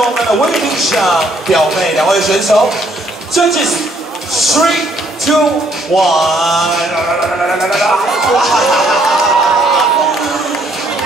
威力上表妹两位选手，Judges three two one，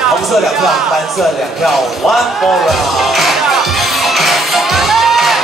红色两票，蓝色两票，one more round。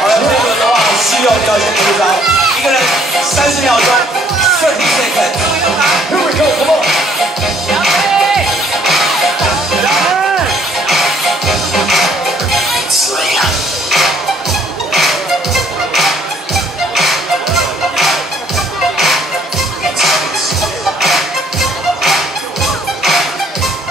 好了，这个的话需要要先出招，一个人三十秒钟，thirty seconds。Here we go, come on.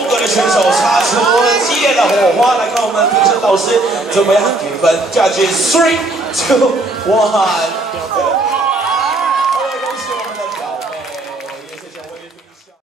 中国的选手擦出激烈的火花，来看我们评审导师怎么样评分。价值 three, two, one。